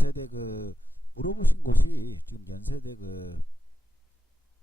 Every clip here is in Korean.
연세대 그 물어보신 곳이 지금 연세대 그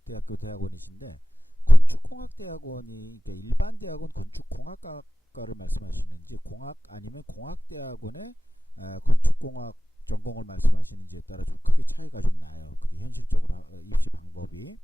대학교 대학원이신데 건축공학대학원이 그러니까 일반 대학원 건축공학과를 말씀하시는지 공학 아니면 공학대학원의 아, 건축공학 전공을 말씀하시는지에 따라 좀 크게 차이가 좀 나요. 그게 현실적으로 입시 방법이.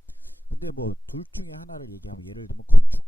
근데 뭐 둘 중에 하나를 얘기하면 예를 들면 건축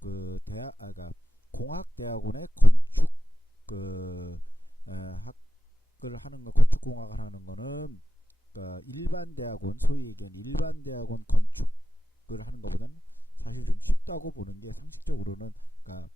그 대학 아 그러니까 공학 대학원의 건축 그 에, 학을 하는 거 건축공학을 하는 거는 그러니까 일반 대학원 소위 얘기하는 일반 대학원 건축을 하는 것보다는 사실 좀 쉽다고 보는 게 상식적으로는 그러니까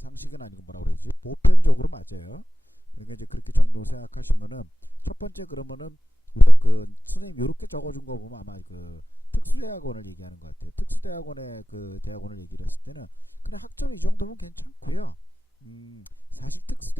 상식은 아니고 뭐라 그러지 보편적으로 맞아요. 그러니까 이제 그렇게 정도 생각하시면은 첫 번째 그러면은 우리가 그 선생님 요렇게 적어준 거 보면 아마 그 특수대학원을 얘기하는 것 같아요. 특수대학원의 그 대학원을 얘기를 했을 때는 그냥 학점 이 정도면 괜찮고요. 음,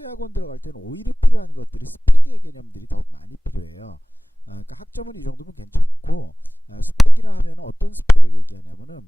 학원 들어갈 때는 오히려 필요한 것들이 스펙의 개념들이 더 많이 필요해요. 아, 그러니까 학점은 이 정도면 괜찮고 아, 스펙이라 하면 어떤 스펙을 얘기하냐면은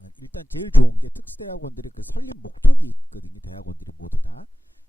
아, 일단 제일 좋은 게 특수대학원들이 그 설립 목적이 있거든요. 대학원들이 모두 다.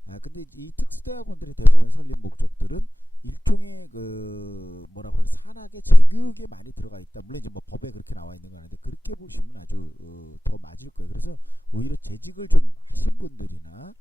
아 근데 이 특수대학원들의 대부분 설립 목적들은 일종의 그 뭐라고 해요 산학의 재교육에 많이 들어가 있다. 물론 이제 뭐 법에 그렇게 나와 있는 건 아닌데 그렇게 보시면 아주 어, 더 맞을 거예요. 그래서 오히려 재직을 좀 하신 분들이나 아,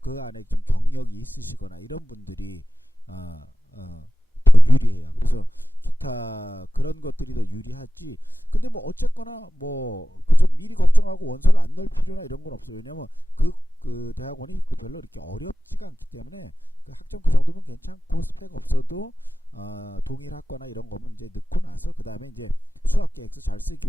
그 안에 좀 경력이 있으시거나 이런 분들이 어, 어, 더 유리해요. 그래서 기타 그런 것들이 더 유리하지. 근데 뭐 어쨌거나 뭐 그저 미리 걱정하고 원서를 안 넣을 필요나 이런 건 없어요. 왜냐면 그, 그 대학원이 그 별로 이렇게 어렵지가 않기 때문에 그 학점 그 정도면 괜찮고 스펙 없어도 어, 동일학거나 이런 거면 이제 넣고 나서 그 다음에 이제 수학 계획서 잘 쓰기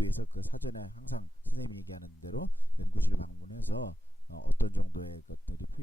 위해서 그 사전에 항상 선생님이 얘기하는 대로 연구실 방문해서 어, 어떤 정도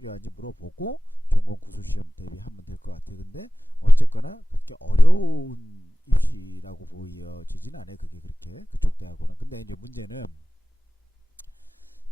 필요한지 물어보고 전공 구술 시험 대비하면 될 것 같아요. 근데 어쨌거나 그렇게 어려운 입시라고 보여지진 않아요. 그게 그렇게 그쪽 대학원은. 근데 이제 문제는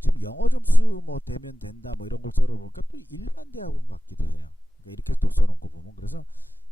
지금 영어 점수 뭐 되면 된다 뭐 이런 걸 써놓으니까 또 일반 대학원 같기도 해요. 그러니까 이렇게 또 써놓은 거 보면 그래서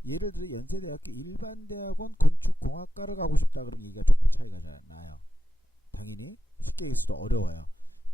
예를 들어 연세대학교 일반 대학원 건축공학과를 가고 싶다 그러면 얘기가 조금 차이가 잘 나요. 당연히 쉽게 얘기해서도 어려워요.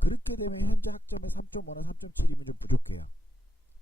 그렇게 되면 현재 학점에 3.5나 3.7이면 좀 부족해요.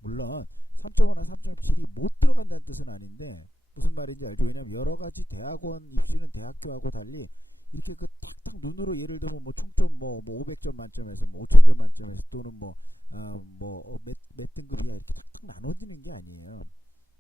물론 3.5나 3.7이 못 들어간다는 뜻은 아닌데 무슨 말인지 알죠? 왜냐면 여러 가지 대학원 입시는 대학교하고 달리 이렇게 그 탁탁 눈으로 예를 들면 뭐 총점 뭐, 뭐 500점 만점에서 뭐 5000점 만점에서 또는 뭐어뭐몇 몇 등급 이야 이렇게 탁탁 나눠지는 게 아니에요.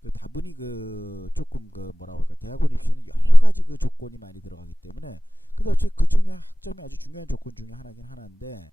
그 다분히 그 조금 그 뭐라고 할까 대학원 입시는 여러 가지 그 조건이 많이 들어가기 때문에 근데 어차피 그 중에 학점이 아주 중요한 조건 중에 하나긴 하나인데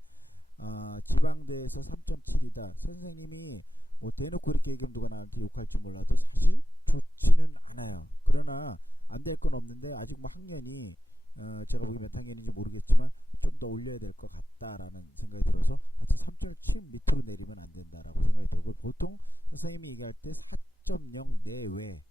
어, 지방대에서 3.7이다 선생님이 뭐 대놓고 이렇게 얘기하면 누가 나한테 욕할지 몰라도 사실 좋지는 않아요. 그러나 안 될 건 없는데 아직 뭐 학년이 어, 제가 보기 몇 학년인지 모르겠지만 좀 더 올려야 될 것 같다라는 생각이 들어서 하여튼 3.7 밑으로 내리면 안 된다라고 생각이 들고 보통 선생님이 얘기할 때 4.0 내외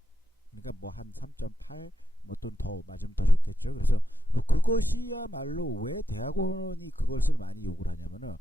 그러니까 뭐 한 3.8 뭐또더 맞으면 더 좋겠죠. 그래서 어, 그것이야말로 왜 대학원이 그것을 많이 요구를 하냐면은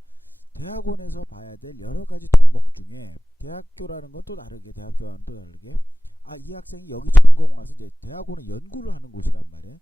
대학원에서 봐야 될 여러 가지 덕목 중에 대학교라는 건 또 다르게 대학교와는 또 다르게 아 이 학생이 여기 전공 와서 이제 대학원은 연구를 하는 곳이란 말이에요.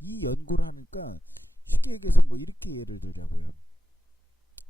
이 연구를 하니까 쉽게 얘기해서 뭐 이렇게 예를 들자고요.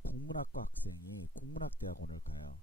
국문학과 학생이 국문학 대학원을 가요.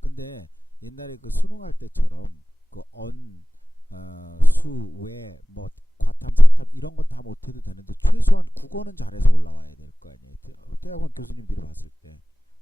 근데 옛날에 그 수능할 때처럼 그 언, 어, 수, 외, 뭐 과탐, 사탐 이런 건 다 못해도 되는데 최소한 국어는 잘해서 올라와야 될 거 아니에요. 대- 대학원 교수님들이 봤을 때.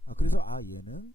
아 그래서 아 얘는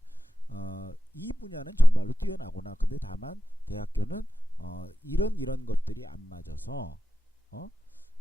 어, 이 분야는 정말로 뛰어나구나. 근데 다만 대학교는 어, 이런 이런 것들이 안 맞아서 어,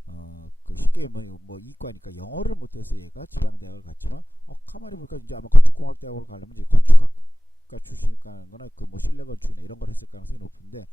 어, 그 쉽게 뭐, 뭐 이과니까 영어를 못해서 얘가 지방 대학을 갔지만 어, 가만히 보니까 이제 아마 건축공학대학을 가려면 이제 건축학과 출신이니까 하는 거나 그 뭐 실내 건축이나 이런 걸 했을 가능성이 높은데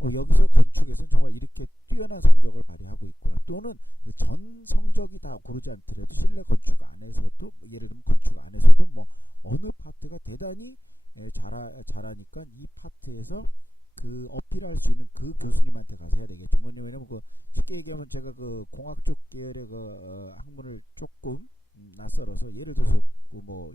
어, 여기서 건축에서는 정말 이렇게 뛰어난 성적을 발휘하고 있구나. 또는 그전 성적이 다 고르지 않더라도 실내 건축 안에서도 뭐 예를 들면 건축 안에서도 뭐 어느 파트가 대단히 에, 잘하, 잘하니까 이 파트에서 그 어필할 수 있는 그 교수님한테 가서 해야 되겠죠. 뭐냐 왜냐면 그 쉽게 얘기하면 제가 그 공학 쪽 계열의 그 어, 학문을 조금 음, 낯설어서 예를 들어서 그뭐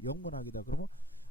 영문학이다 그러면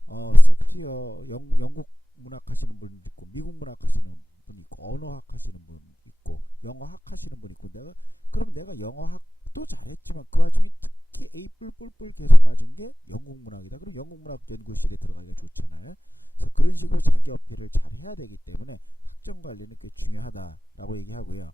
어 섹스피어 영 영국 문학 하시는 분 있고 미국 문학 하시는 분 있고 언어학 하시는 분 있고 영어학 하시는 분 있고 내가 그럼 내가 영어학도 잘했지만 그 와중에 특히 A 뿔뿔뿔 계속 맞은 게 영국 문학이다. 그럼 영국 문학 연구실에 들어가기가 좋잖아요. 그래서 그런 식으로 자기 어필을 잘 해야 되기 때문에 학점 관리는 꽤 중요하다라고 얘기하고요.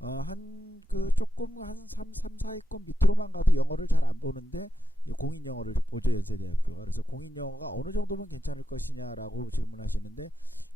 어, 한그 조금 한 3, 3, 4위권 밑으로만 가도 영어를 잘 안 보는데 이 공인 영어를 보죠 연세대학교가 그래서 공인 영어가 어느 정도면 괜찮을 것이냐라고 질문하시는데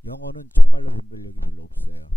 영어는 정말로 변별력이 별로 없어요.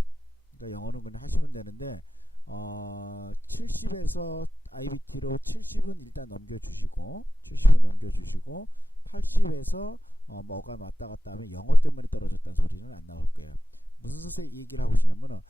그러니까 영어는 그냥 하시면 되는데 어, 70에서 IBT로 70은 일단 넘겨주시고 70은 넘겨주시고 80에서 어, 뭐가 왔다 갔다 하면 영어 때문에 떨어졌다는 소리는 안 나올 거예요. 무슨 뜻의 얘기를 하고 있냐면은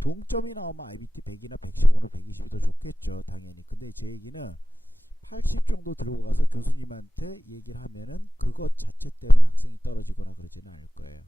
동점이 나오면 IBT 100이나 115나 120이 더 좋겠죠 당연히 근데 제 얘기는 80 정도 들고 가서 교수님한테 얘기를 하면은 그것 자체 때문에 학생이 떨어지거나 그러지는 않을 거예요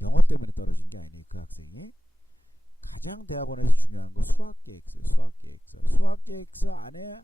영어 때문에 떨어진 게 아니에요 그 학생이. 가장 대학원에서 중요한 거 수학 계획서 수학 계획서. 수학 계획서 안에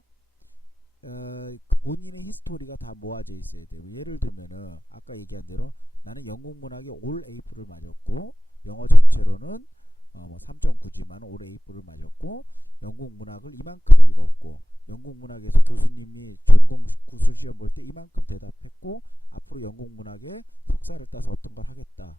어, 본인의 히스토리가 다 모아져 있어야 돼요. 예를 들면은 아까 얘기한 대로 나는 영국 문학에 올 A프를 맞았고 영어 전체로는 어, 뭐 3.9지만 올 A프를 맞았고 영국 문학을 이만큼 읽었고 영국 문학에서 교수님이 전공 구술 시험 볼 때 이만큼 대답했고 앞으로 영국 문학에 석사를 따서 어떤 걸 하겠다.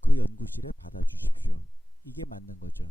그 연구실에 받아주십시오. 이게 맞는 거죠.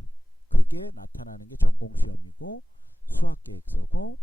그게 나타나는 게 전공 시험이고 수학 계획서고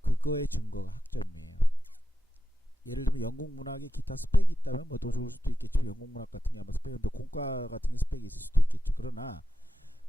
그거의 증거가 학점이에요. 예를 들면 영국 문학에 기타 스펙이 있다면 뭐 더 좋을 수도 있겠죠. 영국 문학 같은 게 아마 스펙인데 공과 같은 게 스펙이 있을 수도 있겠죠. 그러나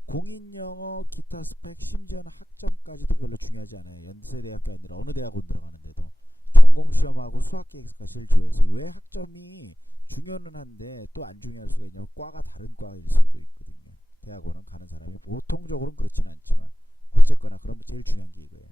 공인 영어 기타 스펙 심지어는 학점까지도 별로 중요하지 않아요. 연세대학교 아니라 어느 대학원 들어가는데도 전공 시험하고 수학 계획서가 제일 중요해서 왜 학점이 중요는 한데 또 안 중요할 수가 있냐면 과가 다른 과일 수도 있거든요. 대학원은 가는 사람이 보통적으로는 그렇지는 않지만 어쨌거나 그러면 제일 중요한 게 이거예요.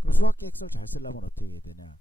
그럼 수학 계획서를 잘 쓰려면 어떻게 해야 되냐?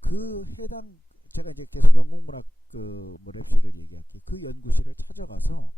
그 해당 제가 이제 계속 영국 문학 그 뭐 랩실을 얘기할게요. 그 연구실을 찾아가서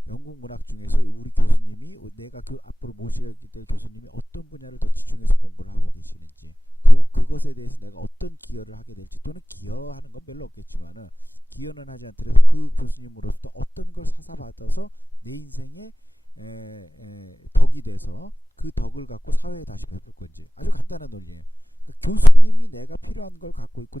영국 문학 중에서 우리 교수님이 내가 그 앞으로 모셔야 될 교수님이 어떤 분야를 더 집중해서 공부를 하고 계시는지 또 그것에 대해서 내가 어떤 기여를 하게 될지 또는 기여하는 건 별로 없겠지만은 기여는 하지 않더라도 그 교수님으로부터 어떤 걸 사사받아서 내 인생에 에, 에, 덕이 돼서 그 덕을 갖고 사회에 다시 베풀 건지 아주 간단한 논리예요. 그러니까 교수님이 내가 필요한 걸 갖고 있고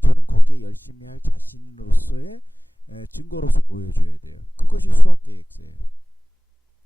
저는 거기에 열심히 할 자신으로서의 에, 증거로서 보여줘야 돼요. 그것이 수학 계획서예요.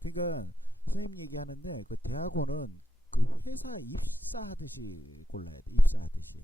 그러니까 선생님 얘기하는데 그 대학원은 그 회사 입사하듯이 골라야 돼. 입사하듯이.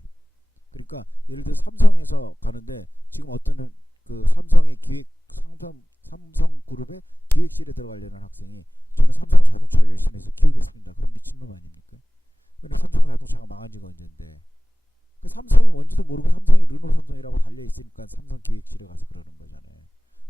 그러니까 예를 들어 삼성에서 가는데 지금 어떤 그 삼성의 기획 삼성 삼성 그룹의 기획실에 들어가려는 학생이 저는 삼성 자동차를 열심히 해서 키우겠습니다. 그럼 미친놈 아닙니까? 근데 삼성 자동차가 망한 지가 언젠데. 그 삼성이 뭔지도 모르고 삼성이 르노 삼성이라고 달려 있으니까 삼성 기획실에 가서 그러는 거잖아요.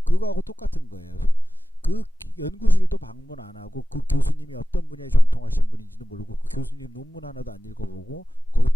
그거하고 똑같은 거예요. 그 연구실도 방문 안 하고 그 교수님이 어떤 분야에 정통하신 분인지도 모르고 그 교수님 논문 하나도 안 읽어보고 거기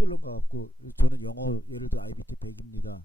가갖고 저는 영어 예를 들어 IBT 100입니다.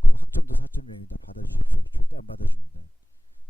그 학점도 4.0이다 받아주십시오. 절대 안 받아줍니다.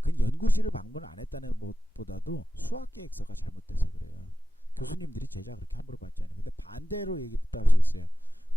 그 연구실을 방문 안 했다는 것보다도 수학 계획서가 잘못돼서 그래요. 교수님들이 제자 그렇게 함부로 받지 않아요. 근데 반대로 얘기도 할수 있어요.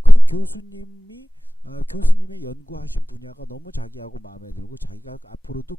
그 교수님이 어, 교수님의 연구하신 분야가 너무 자기하고 마음에 들고 자기가 앞으로도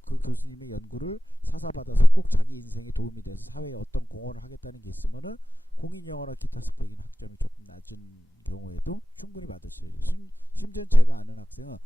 연구를 사사받아서 꼭 자기 인생에 도움이 돼서 사회에 어떤 공헌을 하겠다는 게 있으면은 공인 영어나 기타 스펙인 학점이 조금 낮은 경우에도 충분히 받으시고 심, 심지어 제가 아는 학생은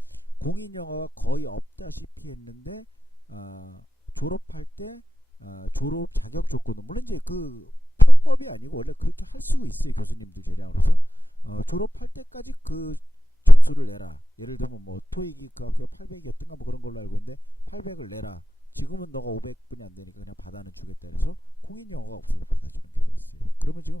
공인 영어가 거의 없다시피 했는데 어, 졸업할 때 어, 졸업 자격 조건은 물론 이제 그 편법이 아니고 원래 그렇게 할 수가 있어요 교수님들 제량 그래서 어, 졸업할 때까지 그 점수를 내라. 예를 들면 뭐 토익이 그 학교 800이었던가 뭐 그런 걸로 알고 있는데 800을 내라. 지금은 너가 500분이 안 되니까 그냥 받아는 주겠다 해서 공인 영어가 없어서 받아주는 데가 있어요. 그러면 지금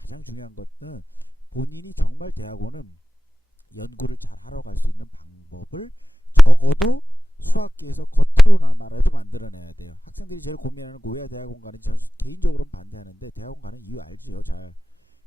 가장 중요한 것은 본인이 정말 대학원은 연구를 잘 하러 갈 수 있는 방법을 적어도 수학계에서 겉으로나 말해도 만들어내야 돼요. 학생들이 제일 고민하는 고야 대학원 가는 저는 개인적으로는 반대하는데 대학원 가는 이유 알지요, 잘.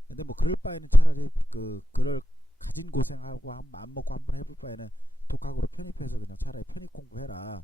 근데 뭐 그럴 바에는 차라리 그 그럴 가진 고생하고 한 마음 먹고 한번 해볼 바에는 독학으로 편입해서 그냥 차라리 편입 공부해라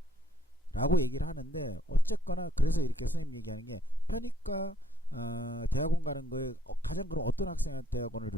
라고 얘기를 하는데 어쨌거나 그래서 이렇게 선생님 얘기하는 게 편입과 어, 대학원 가는 거에 어, 가장 그럼 어떤 학생한테 대학원을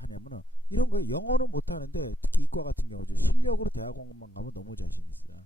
하냐면은 이런 거 영어는 못하는데 특히 이과 같은 경우죠 실력으로 대학원만 가면 너무 자신 있어요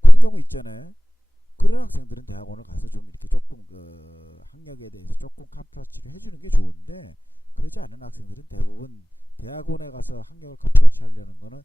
그런 경우 있잖아요 그런 학생들은 대학원을 가서 좀 이렇게 조금 그 학력에 대해서 조금 컴프러치를 해주는 게 좋은데 그러지 않은 학생들은 대부분 대학원에 가서 학력을 컴프러치 하려는 거는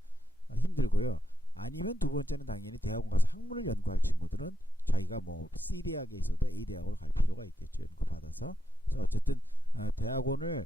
힘들고요. 아니면 두 번째는 당연히 대학원 가서 학문을 연구할 친구들은 자기가 뭐 C 대학에 있어도 A 대학을 갈 필요가 있겠죠. 연구 받아서. 어쨌든 어, 대학원을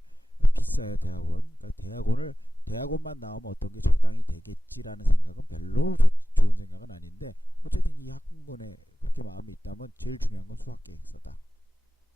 비싸요 대학원. 그러니까 대학원을 대학원만 나오면 어떤 게 적당히 되겠지라는 생각은 별로 좋- 좋은 생각은 아닌데 어쨌든 이 학부모에 그렇게 마음이 있다면 제일 중요한 건 수학 계획서다.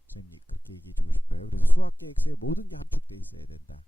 저는 그렇게 얘기해 주고 싶어요. 그래서 수학 계획서에 모든 게 함축돼 있어야 된다.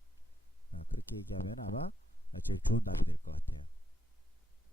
어, 그렇게 얘기하면 아마 제일 좋은 답이 될.